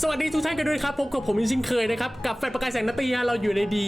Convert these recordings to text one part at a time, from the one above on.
สวัสดีทุกท่านกันด้วยครับพบกับผมอีกเช่นเคยนะครับ กับแฟนประกายแสงนาตีฮะเราอยู่ในดี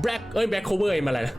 แบล็กเอ้ยแบล็คโคเวอร์มาอะไรนะ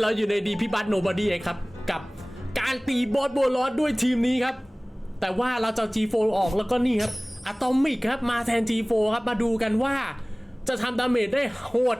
เราอยู่ในดีพี่บัตโนบอดี้ครับ กับการตีบอสโบลอสด้วยทีมนี้ครับ แต่ว่าเราจะ G4 ออกแล้วก็นี่ครับอะตอมิกครับมาแทน G4 ครับมาดูกันว่า จะทำดาเมจได้โหด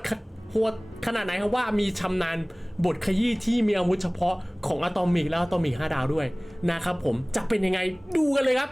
โหดขนาดไหนครับว่ามีชำนาญบทขยี้ที่มีอาวุธเฉพาะของอะตอมิกแล้วอะตอมิก5ดาวด้วยนะครับผมจะเป็นยังไงดูกันเลยครับ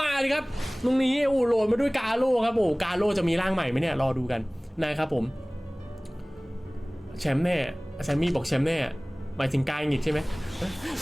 มาเลยครับตรงนี้โอ้โหลดมาด้วยกาโร่ครับโอ้กาโร่จะมีร่างใหม่ไหมเนี่ยรอดูกันนะครับผมแชมป์แน่แซมมี่บอกแชมป์แน่หมายถึงกายหงิดใช่ไหม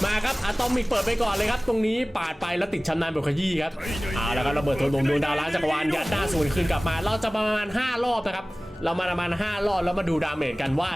มาครับอะตอมิกเปิดไปก่อนเลยครับ ตรงนี้ปาดไปแล้วติดชำนาญแบบขยี้ครับเอาแล้วก็ระเบิดโทนลงดวงดาวล้านจักรวาลยัดหน้าศูนคืนกลับมา เราจะประมาณ 5 รอบนะครับ เรามาประมาณ 5 รอบแล้วมาดูดาเมจกันว่า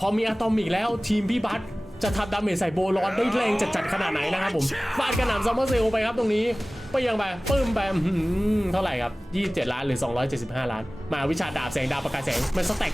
พอมีอะตอมิกแล้วทีมพี่บัส จะทำดาเมจใส่โบลอนได้แรงจัดๆขนาดไหนนะครับผมฟาดกระหน่ำซัมเมอร์เซลไปครับตรงนี้ไปยังไปปึ้มไปอื้อหือเท่าไหร่ครับ 27 ล้านหรือ 275 ล้าน มาวิชาดาบแสงดาวประกายแสง มันสเต็ก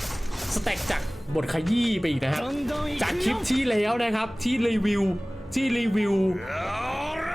สเต็กจากบทขยี้ไปอีกนะครับ จากคลิปที่แล้วนะครับที่รีวิวที่รีวิว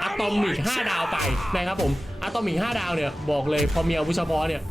อะตอมิก 5 ดาวไปนะครับผมอะตอมิก 5 ดาวเนี่ย บอกเลยพอมีอาวุธเฉพาะเนี่ย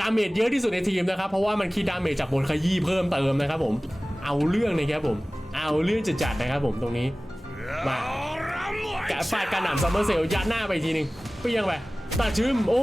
ดาเมจเยอะที่สุดในทีมนะครับ เพราะว่ามันคิดดาเมจจากบนขยี้เพิ่มเติมนะครับผม เอาเรื่องนะครับผม เอาเรื่องจัดๆนะครับผมตรงนี้ มากะฟาดกระหน่ำซัมเมอร์เซลยัดหน้าไปทีนึงเปี้ยงไปตาชึมโอ้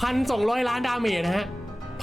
พันสองร้อยล้านดาเมจนะฮะ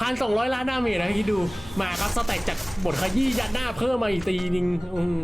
พันสองร้อยล้านดาเมจนะคิดดูมาครับสแต็กจากบทขยี้ยัดหน้าเพิ่มมาอีกตีนึง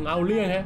เอาเรื่องฮะ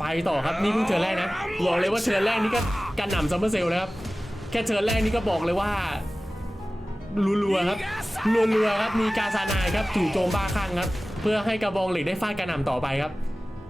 ไปต่อครับนี่เพิ่งเชิญแรกนะบอกเลยว่าเชิญแรกนี่ก็กันหน่ำซัมเมอร์เซลแล้วครับแค่เชิญแรกนี่ก็บอกเลยว่ารัวๆครับรัวๆครับมีกาซานายครับจู่โจมบ้าคลั่งครับ พื่อให้กระบองเหล็กได้ฟาดกระหน่ำต่อไปครับ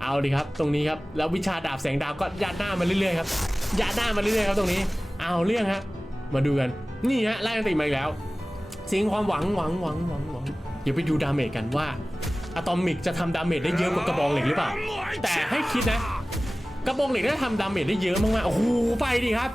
เอาดิครับ ตรงนี้ครับ แล้ววิชาดาบแสงดาวก็ยัดหน้ามาเรื่อยๆครับ ยัดหน้ามาเรื่อยๆครับตรงนี้ เอาเรื่องฮะ มาดูกัน นี่ฮะไล่ติมาอีกแล้วสิ่งความหวังหวังหวังหวังหวังเดี๋ยวไปดูดาเมจกันว่าอะตอมิกจะทำดาเมจได้เยอะกว่ากระบองเหล็กหรือเปล่า แต่ให้คิดนะ กระบองเหล็กได้ทำดาเมจได้เยอะมากๆ โอ้โห ไปดิครับ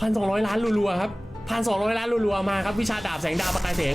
พันสองร้อยล้านรัวๆครับพันสองร้อยล้านรัวๆมาครับ วิชาดาบแสงดาวประกายแสง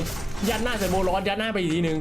ยัดหน้าใส่โบลอสยัดหน้าไปอีกทีหนึ่ง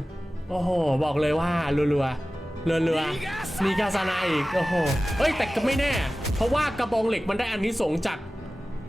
โอ้โห บอกเลยว่ารัวๆรัวๆมีกาซานาอีก โอ้โห เอ้ยแต่ก็ไม่แน่ เพราะว่ากระบองเหล็กมันได้อันนี้สงจาก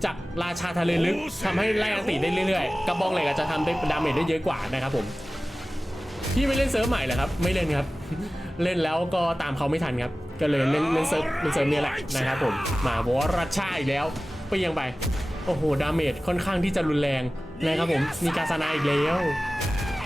จากราชาทะเลลึกทำให้ไล่อันติได้เรื่อยๆ กระบองเหล็กอาจจะทำได้ดาเมจได้เยอะกว่านะครับผมพี่ไม่เล่นเซิร์ฟใหม่เหรอครับ ไม่เล่นครับ เล่นแล้วก็ตามเขาไม่ทันครับ ก็เลยเล่นเล่นเซิร์ฟเล่นเซิร์ฟเนี่ยแหละนะครับผม มาบอกว่ารัชชาอีกแล้วไปยังไป โอ้โห ดาเมจค่อนข้างที่จะรุนแรงนะครับผม มีกาซานาอีกแล้ว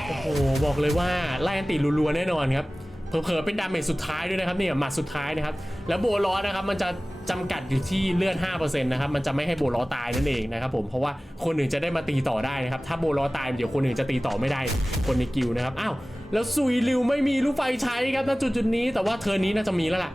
โอ้โหบอกเลยว่าไล่อันติรัวๆแน่นอนครับเผลอๆเป็นดาเมจสุดท้ายด้วยนะครับเนี่ยหมัดสุดท้ายนะครับแล้วโบล้อนะครับมันจะจำกัดอยู่ที่เลือด5%นะครับมันจะไม่ให้โบลอตายนั่นเองนะครับผมเพราะว่าคนอื่นจะได้มาตีต่อได้นะครับถ้าโบลอตายเดี๋ยวคนอื่นจะตีต่อไม่ได้คนในกิลนะครับอ้าวแล้วซุยริวไม่มีลูกไฟใช้ครับณจุดจุดๆนี้แต่ว่าเทอร์นนี้น่าจะมีแล้วล่ะ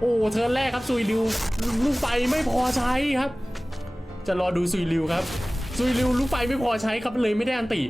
โอ้เทอร์นแรกครับซุยริวลูกไฟไม่พอใช้ครับ จะรอดูซุยริวครับซุยริวลูกไฟไม่พอใช้ครับเลยไม่ได้อันติ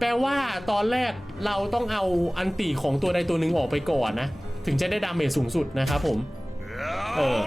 แปลว่าตอนแรกเราต้องเอาอันติของตัวใดตัวหนึ่งออกไปก่อนนะ ถึงจะได้ดาเมจสูงสุดนะครับผมเออ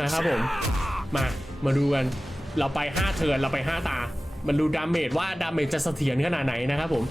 นะครับผม มามาดูกัน เราไป 5 เทิร์นเราไป 5 ตา มันดูดาเมจว่าดาเมจจะเสถียรขนาดไหนนะครับผม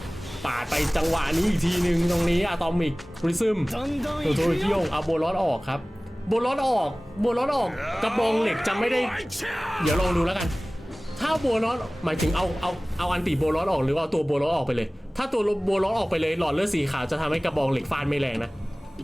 ปาดไปจังหวะนี้อีกทีหนึ่งตรงนี้อะตอมิกริซึมโทโทริโยเอาโบลอสออกครับโบลอสออกโบลอสออกกระบองเหล็กจะไม่ได้ เดี๋ยวลองดูแล้วกัน ถ้าโบลอสหมายถึงเอาเอาเอาอันติโบลอสออกหรือว่าเอาตัวโบลอสออกไปเลย ถ้าตัวโบลอสออกไปเลยหลอดเลือดสีขาวจะทำให้กระบองเหล็กฟาดไม่แรงนะ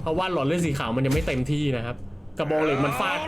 เพราะว่าหลอดเลือดสีขาวมันยังไม่เต็มที่นะครับ กระบองเหล็กมันฟาด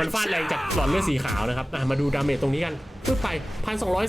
มันฟาดแรงจากหลอดเลือดสีขาวนะครับมาดูดาเมจตรงนี้กันปึ๊บไปพันสองร้อย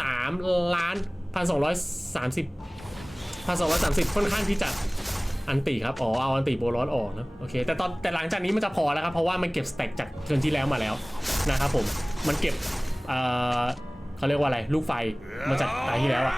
สามล้านพันสองร้อยสามสิบพันสองร้อยสามสิบค่อนข้างที่จะอันติครับ อ๋อ เอาอันติโบลอสออกนะโอเค แต่ตอนแต่หลังจากนี้มันจะพอแล้วครับ เพราะว่ามันเก็บสเต็กจากเทิร์นที่แล้วมาแล้วนะครับผม มันเก็บ เขาเรียกว่าอะไร ลูกไฟมาจากตาที่แล้วอะ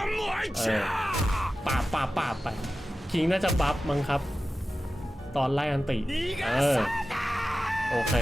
ปาบปาบปาบไป คิงน่าจะบัฟมั้งครับ ตอนไล่อันติเออโอเค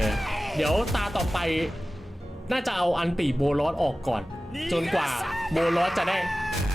เดี๋ยวตาต่อไป น่าจะเอาอันติโบลอสออกก่อน จนกว่าโบลอสจะได้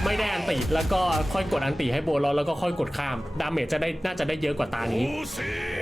ไม่ได้อันติแล้วก็ค่อยกดอันติให้โบลอสแล้วก็ค่อยกดข้าม ดาเมจจะได้น่าจะได้เยอะกว่าตานี้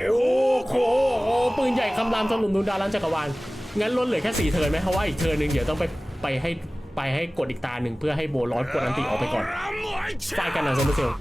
โอ้โหโอ้ปืนใหญ่คำรามสนุนนูนดารันจักรวาล งั้นลดเหลือแค่สี่เทิร์นไหมเพราะว่าอีกเทิร์นหนึ่งเดี๋ยวต้องไปไปให้ไปให้กดอีกตาหนึ่งเพื่อให้โบลอสกดอันติออกไปก่อนฟาดกันนะซัมเมอร์เซล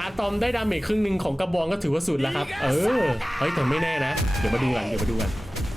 อะตอมได้ดาเมจครึ่งหนึ่งของกระบองก็ถือว่าสุดแล้วครับ เออ เฮ้ยแต่ไม่แน่นะ เดี๋ยวมาดูกัน เดี๋ยวมาดูกัน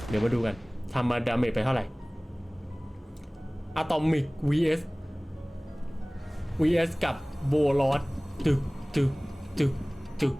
เดี๋ยวมาดูกันทำมาดาเมจไปเท่าไหร่อะตอมิก vs vs กับโบลอสจึกจึกจึกจึก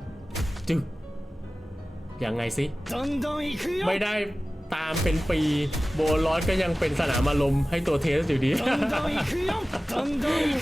จึก ยังไงสิไม่ได้ตามเป็นปีโบลอสก็ยังเป็นสนามอารมณ์ให้ตัวเทสอยู่ดี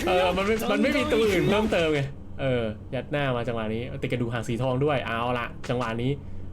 เออมันไม่มันไม่มีตัวอื่นเพิ่มเติมไงเออยัดหน้ามาจังหวะนี้ติดกระดูหางสีทองด้วยเอาละจังหวะนี้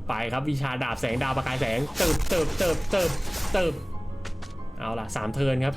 ไปครับวิชาดาบแสงดาวประกายแสงเติบเติบเติบเติบเติบเอาละสามเทินครับ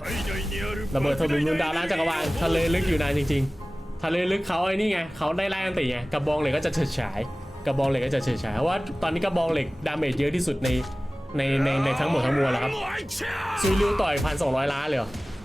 ระเบิดทะลุนูนดาวล้านจักรวาลทะเลลึกอยู่นานจริง ๆ ทะเลลึกเขาไอ้นี่ไงเขาได้ไล่อันตีไงกระบองเลยก็จะเฉิดฉาย กระบองเหล็กก็จะเฉยๆเพราะว่าตอนนี้กระบองเหล็กดาเมจเยอะที่สุดในในในทั้งหมดทั้งมวลแล้วครับซุยริวต่อยพันสองร้อยล้านเลย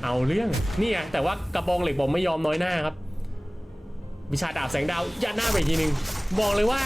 เอาเรื่องนี่ไงแต่ว่ากระบองเหล็กบอกไม่ยอมน้อยหน้าครับ วิชาดาบแสงดาวยัดหน้าไปทีนึงบอกเลยว่า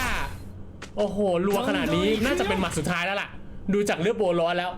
โอ้โหรัวขนาดนี้น่าจะเป็นหมัดสุดท้ายแล้วล่ะ ดูจากเลือดโบร้อนแล้ว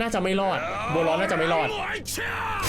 น่าจะไม่รอด โบร้อนน่าจะไม่รอด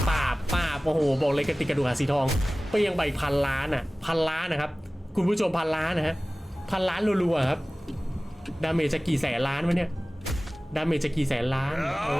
ป่าป่าโอ้โหบอกเลยกระติกกระดูกสีทองเปียงใบพันล้านอะพันล้านนะครับ คุณผู้ชมพันล้านนะฮะ พันล้านรัวๆครับดาเมจจะกี่แสนล้านวะเนี่ยดาเมจจะกี่แสนล้านโอ้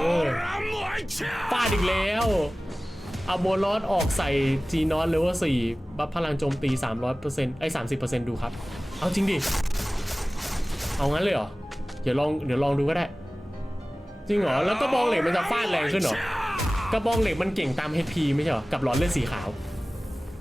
ฟาดอีกแล้วเอาโบลอดออกใส่จีนอนเลเวลสี่บัฟพลังโจมตี 300%ไอ้สามสิบเปอร์เซ็นต์ดูครับ เอาจริงดิ เอางั้นเลยเหรอ เดี๋ยวลองเดี๋ยวลองดูก็ได้ จริงเหรอ แล้วก็บองเหล็กมันจะฟาดแรงขึ้นเหรอกระบองเหล็กมันเก่งตาม HP ไม่ใช่เหรอ กับหลอดเลือดสีขาว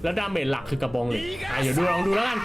แล้วดาเมจหลักคือกระบองเหล็กอะเดี๋ยวดูลองดูแล้วกัน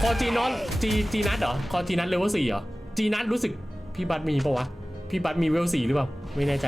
คอจีนอนจีจีนัทเหรอคอจีนัทเลเวลสี่เหรอจีนัทรู้สึกพี่บัตมีปะวะพี่บัตมีเวลสี่หรือเปล่าไม่แน่ใจ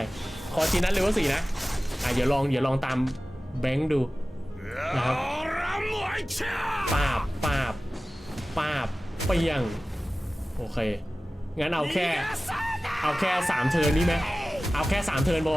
คอจีนัทเลเวลสี่นะอะเดี๋ยวลองเดี๋ยวลองตามแบงค์ดูนะครับปาบปาบปาบเปียงโอเคงั้นเอาแค่ เอาแค่สามเทินนี่ไหมเอาแค่สามเทินพอ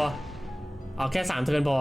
เอาแค่สามเทินพอ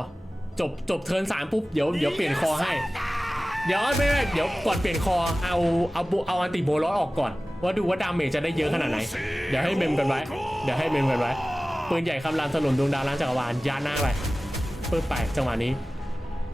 จบจบเทินสามปุ๊บเดี๋ยวเดี๋ยวเปลี่ยนคอให้ เดี๋ยวไม่ไม่เดี๋ยวก่อนเปลี่ยนคอเอาเอาบุเอาอันติโบลอสออกก่อน ว่าดูว่าดาเมจจะได้เยอะขนาดไหน เดี๋ยวให้เมมกันไว้ เดี๋ยวให้เมมกันไว้ ปืนใหญ่คำรามถล่มดวงดาวล้านจักรวาลยานหน้าไปปึ๊บไปจังหวะนี้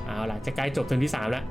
เอาล่ะจะใกล้จบเทิร์นที่3แล้ว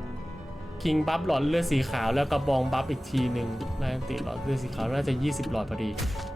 คิงบัฟหลอดเลือดสีขาวแล้วกระบองบัฟอีกทีหนึ่งน่าจติหลอดเลือดสีขาวน่าจะ 20 หลอดพอดี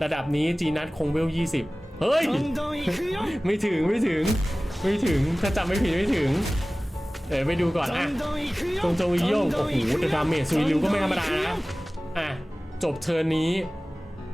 ระดับนี้จีนัทคงเวล 20 เฮ้ย ไม่ถึงไม่ถึงไม่ถึง ถ้าจำไม่ผิดไม่ถึง เดี๋ยวไปดูก่อนอะตรงโจวิโยงโอ้โหแต่ดาเมจซุยริวก็ไม่ธรรมดานะอะจบเทิร์นนี้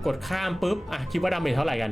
กดข้ามปุ๊บอะคิดว่าดาเมจเท่าไหร่กัน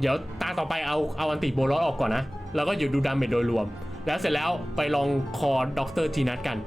เดี๋ยวตาต่อไปเอาเอาอันติโบลอสออกก่อนนะ แล้วก็หยุดดูดาเมจโดยรวม แล้วเสร็จแล้วไปลองคอด็อกเตอร์จีนัทกัน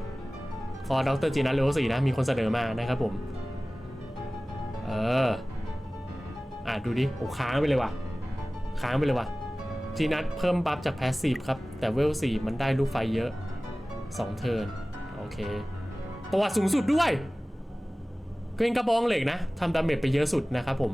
คอด็อกเตอร์จีนัทเลเวลสี่นะมีคนเสนอมานะครับผมเอออะดูดิโอ้ค้างไปเลยว่ะค้างไปเลยว่ะ จีนัทเพิ่มบัฟจากแพสซีฟครับ แต่เวลสี่มันได้ลูกไฟเยอะ 2 เทิร์นโอเค ประวัติสูงสุดด้วยเกรงกระบองเหล็กนะทำดาเมจไปเยอะสุดนะครับผม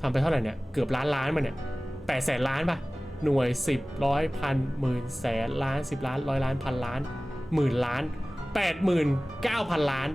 ทำไปเท่าไหร่เนี่ย เกือบล้านล้านมาเนี่ยแปดแสนล้านป่ะ หน่วย 10ร้อยพันหมื่นแสนล้าน 10 ล้านร้อยล้านพันล้านหมื่นล้านแปดหมื่นเก้าพันล้าน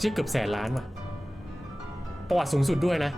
ชื่อเกือบแสนล้านว่ะ ประวัติสูงสุดด้วยนะ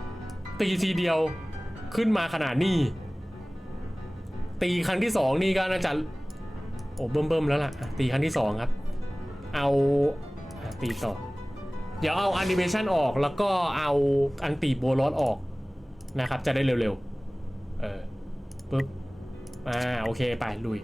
ตีทีเดียวขึ้นมาขนาดนี้ ตีครั้งที่สองนี่ก็น่าจะโอ้เบิ่มเบิ่มแล้วล่ะตีครั้งที่สองครับ เอาตีต่อ เดี๋ยวเอาแอนิเมชันออกแล้วก็เอาอันตีโบลอสออกนะครับ จะได้เร็วๆ เออปึ๊บอ่าโอเคไปลุย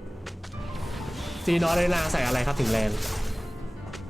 จีนอสเรนาใส่อะไรครับถึงแรง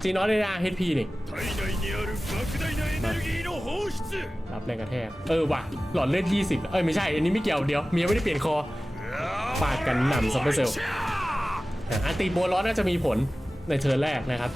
จีนอสเรนา HP นี่รับแรงกระแทก เออว่ะ หลอดเลือด20 เอ้ยไม่ใช่ อันนี้ไม่เกี่ยวเดี๋ยวมียไม่ได้เปลี่ยนคอ ปาดกันหนำซัมเปอร์เซลอันตีโบร้อนน่าจะมีผลในเทิร์นแรกนะครับ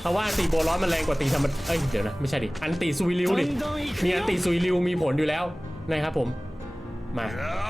เพราะว่าอันตีโบร้อนมันแรงกว่าตีธรรมดาเอ้ยเดี๋ยวนะไม่ใช่ดิ อันตีซุยริวดิ มีอันตีซุยริวมีผลอยู่แล้วนะครับผม มา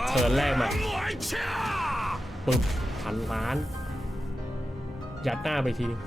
เทิร์นแรกมาปึ๊บพันล้าน ยัดหน้าไปทีนึง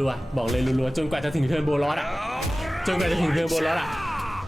รัวๆบอกเลยรัวๆจนกว่าจะถึงเทิร์นโบร้อนอะจนกว่าจะถึงเทิร์นโบร้อนอะ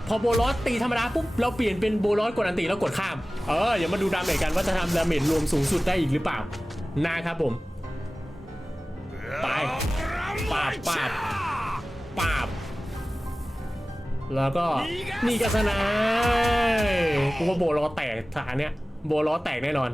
พอโบลอสตีธรรมดาปุ๊บเราเปลี่ยนเป็นโบลอสกดอันตีแล้วกดข้าม เอออย่ามาดูดาเมจกันว่าจะทำดาเมจรวมสูงสุดได้อีกหรือเปล่านะครับผม ไปปาบปาบปาบ แล้วก็นี่กาสนากูว่าโบล้อแตกฐานเนี้ยโบล้อแตกแน่นอน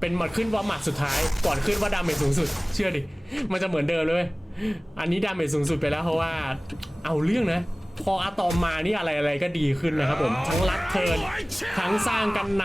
เป็นหมัดขึ้นว่าหมัดสุดท้ายก่อนขึ้นว่าดาเมจสูงสุด เชื่อดิ มันจะเหมือนเดิมเลยเว้ยอันนี้ดาเมจสูงสุดไปแล้วเพราะว่า เอาเรื่องนะ พออะตอมมานี่อะไรอะไรก็ดีขึ้นนะครับผมทั้งรักเทินทั้งสร้างกันน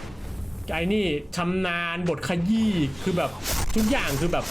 ำไอ้นี่ชำนาญบทขยี้คือแบบทุกอย่างคือแบบ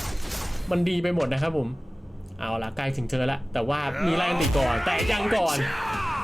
มันดีไปหมดนะครับผมเอาละใกล้ถึงเธอละแต่ว่ามีแรงตีก่อน แต่ยังก่อน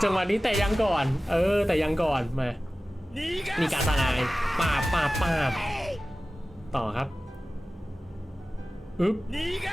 จังหวะนี้แต่ยังก่อน เออ แต่ยังก่อนมามีการทนายปาบปาบปาบต่อครับอึ๊บ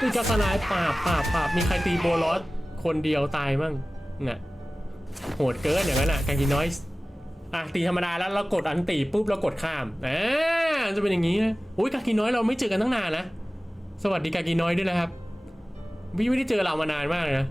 มีการทนายปาบปาบปาบมีใครตีโบลอสคนเดียวตายมั่ง น่ะโหดเกินอย่างนั้นอะกากินอยส์อะตีธรรมดาแล้วเรากดอันตีปุ๊บเรากดข้ามอ่าจะเป็นอย่างนี้นะอุ้ยกากิน้อยเราไม่เจอกันตั้งนานนะสวัสดีกากิน้อยด้วยนะครับพี่ไม่ได้เจอเรามานานมากนะ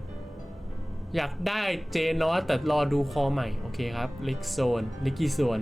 อยากได้เจนอสแต่รอดูคอใหม่โอเคครับลิกโซนลิกกี้โซน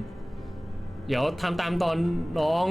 เดี๋ยวทำตามตอนน้อง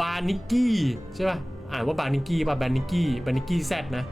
บานิกกี้ใช่ป่ะอ่านว่าบานิกกี้ป่ะบานิกกี้บานิกกี้แซดนะ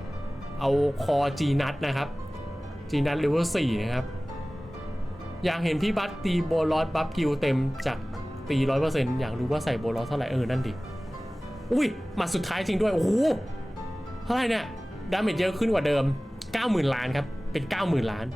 เอาคอจีนัทนะครับ จีนัทเลเวล4นะครับอยากเห็นพี่บัตตีโบลอสบัฟกิลเต็มจากตีร้อยเปอร์เซ็นต์อยากรู้ว่าใส่โบลอสเท่าไหร่เออนั่นดิอุ้ยมาสุดท้ายจริงด้วยโอ้โหเท่าไหร่เนี่ยดาเมจเยอะขึ้นกว่าเดิม 90,000 ล้านครับ เป็น 90,000 ล้าน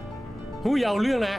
หูยเอาเรื่องนะ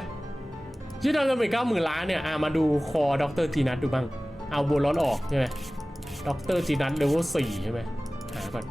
ที่เราจะไปเก้าหมื่นล้านเนี่ยอะมาดูคอด็อกเตอร์จีนัทดูบ้าง เอาโบลอนออกใช่ไหมด็อกเตอร์จีนัทเลเวลสี่ใช่ไหมหาก่อน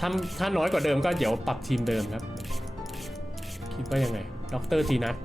ถ้าถ้าน้อยกว่าเดิมก็เดี๋ยวปรับทีมเดิมครับ คิดว่ายังไงด็อกเตอร์จีนัท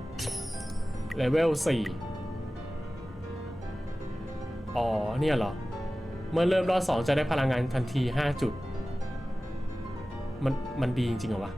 เลเวลสี่อ๋อ เนี่ยเหรอ เมื่อเริ่มรอบสองจะได้พลังงานทันที5จุด มัน มันดีจริงๆเหรอวะ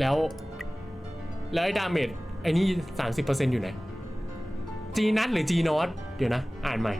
แล้ว แล้วไอ้ดาเมจไอ้นี่30%อยู่ไหน จีนัทหรือจีนอตเดี๋ยวนะ อ่านใหม่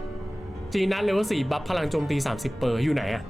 จีนัทเลเวล4บัฟพลังโจมตี30เปอร์อยู่ไหนอะ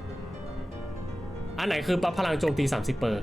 อันไหนคือบัฟพลังโจมตี 30 เปอร์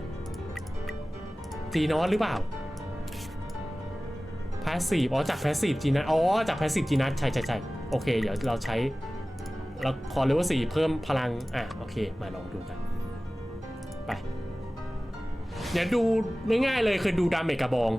จีนอตหรือเปล่าพาสซีฟอ๋อจากพาสซีฟจีนัทอ๋อจากพาสซีฟจีนัทใช่ใช่ใช่โอเค เดี๋ยวเราใช้เราคอเลเวล4เพิ่มพลัง อะ โอเค มาลองดูกัน ไปเดี๋ยวดูง่ายๆเลยคือดูดาเมจกระบอง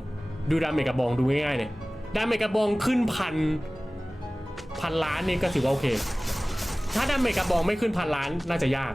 ดูดาเมจกระบองดูง่ายๆเลยดาเมจกระบองขึ้นพันพันล้านนี่ก็ถือว่าโอเค ถ้าดาเมจกระบองไม่ขึ้นพันล้านน่าจะยาก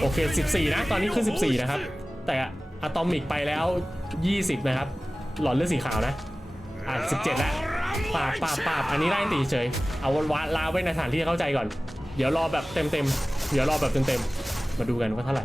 โอเค 14 นะ ตอนนี้ขึ้น 14 นะครับ แต่อะตอมิกไปแล้ว 20 นะครับ หลอดเลือดสีขาวนะ อะ 17 แล้วปาบปาบปาบอันนี้ได้ตีเฉย เอาวันลาไว้ในสถานที่เข้าใจก่อน เดี๋ยวรอแบบเต็มเต็มเดี๋ยวรอแบบเต็มเต็มมาดูกันว่าเท่าไหร่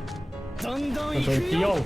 มันเป็นพี่โยง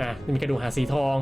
อะมีกระดูกหาสีทอง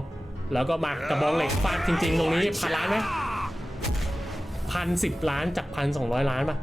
แล้วก็มากระบองเหล็กฟาดจริง ๆ ตรงนี้พันล้านไหมพันสิบล้านจากพันสองร้อยล้านป่ะ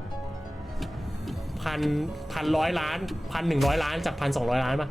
พันพันร้อยล้านพันหนึ่งร้อยล้านจากพันสองร้อยล้านมา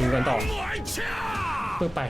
ดูกันต่อเพิ่มไป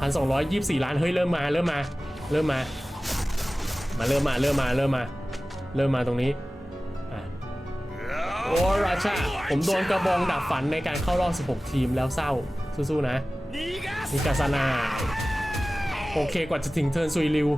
พันสองร้อยยี่สิบสี่ล้านเฮ้ยเริ่มมาเริ่มมา เริ่มมา มาเริ่มมาเริ่มมาเริ่มมา เริ่มมาตรงนี้โอ้ราชาผมโดนกระบองดับฝันในการเข้ารอบ 16 ทีมแล้วเศร้าสู้ๆนะมีกาซานาโอเคกว่าจะถึงเทิร์นซุยริว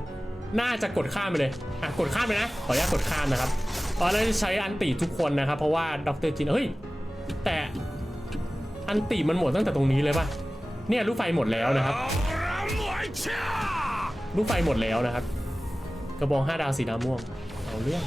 น่าจะกดข้ามไปเลย อะ กดข้ามไปนะ ขออนุญาตกดข้ามนะครับ ตอนนั้ใช้อันติทุกคนนะครับ เพราะว่าด็อกเตอร์จินเฮ้ย แต่อันติมันหมดตั้งแต่ตรงนี้เลยป่ะ เนี่ยลูกไฟหมดแล้วนะครับ ลูกไฟหมดแล้วนะครับ กระบองห้าดาวสีดำม่วง เอาเรื่อง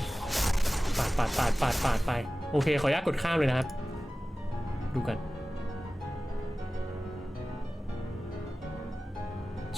ปาดปาดปาดปาดปาดไป โอเค ขออนุญาตกดข้ามเลยนะครับ ดูกัน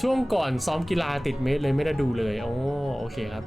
ช่วงก่อนซ้อมกีฬาติดเม็ดเลยไม่ได้ดูเลย โอ้โอเคครับ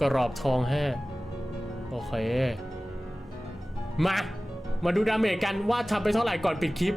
กรอบทองแห้ เค มา มาดูดาเมจกันว่าทำไปเท่าไหร่ก่อนปิดคลิป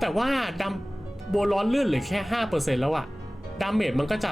แต่ว่าดาโบร้อนเลื่อนเหลือแค่ 5%แล้วอะดาเมจมันก็จะ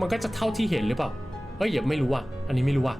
มันก็จะเท่าที่เห็นหรือเปล่าเฮ้ยอย่าไม่รู้อะอันนี้ไม่รู้อะ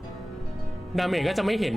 ดาเมจก็จะไม่เห็น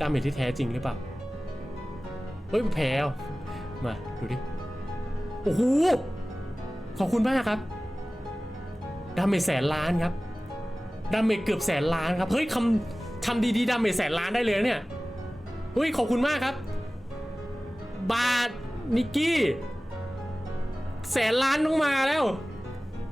ดาเมจที่แท้จริงหรือเปล่า เฮ้ยแพ้วมา ดูดิ โอ้โห ขอบคุณมากครับ ดาเมจแสนล้านครับ ดาเมจเกือบแสนล้านครับ เฮ้ยคำทำดีๆดาเมจแสนล้านได้เลยเนี่ยเฮ้ยขอบคุณมากครับ บาทนิกกี้ แสนล้านต้องมาแล้ว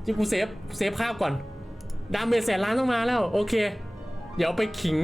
จิกูเซฟเซฟภาพก่อน ดาเมจแสนล้านต้องมาแล้ว โอเค เดี๋ยวไปขิง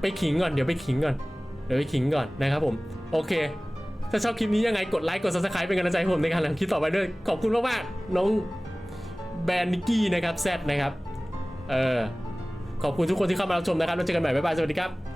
ไปขิงก่อนเดี๋ยวไปขิงก่อนเดี๋ยวไปขิงก่อนนะครับผม โอเค ถ้าชอบคลิปนี้ยังไงกดไลค์กด subscribe เป็นกำลังใจให้ผมในการทำคลิปต่อไปด้วย ขอบคุณมากๆน้องแบรนด์นิกกี้นะครับแซดนะครับ เออ ขอบคุณทุกคนที่เข้ามารับชมนะครับแล้วเจอกันใหม่บ๊ายบายสวัสดีครับ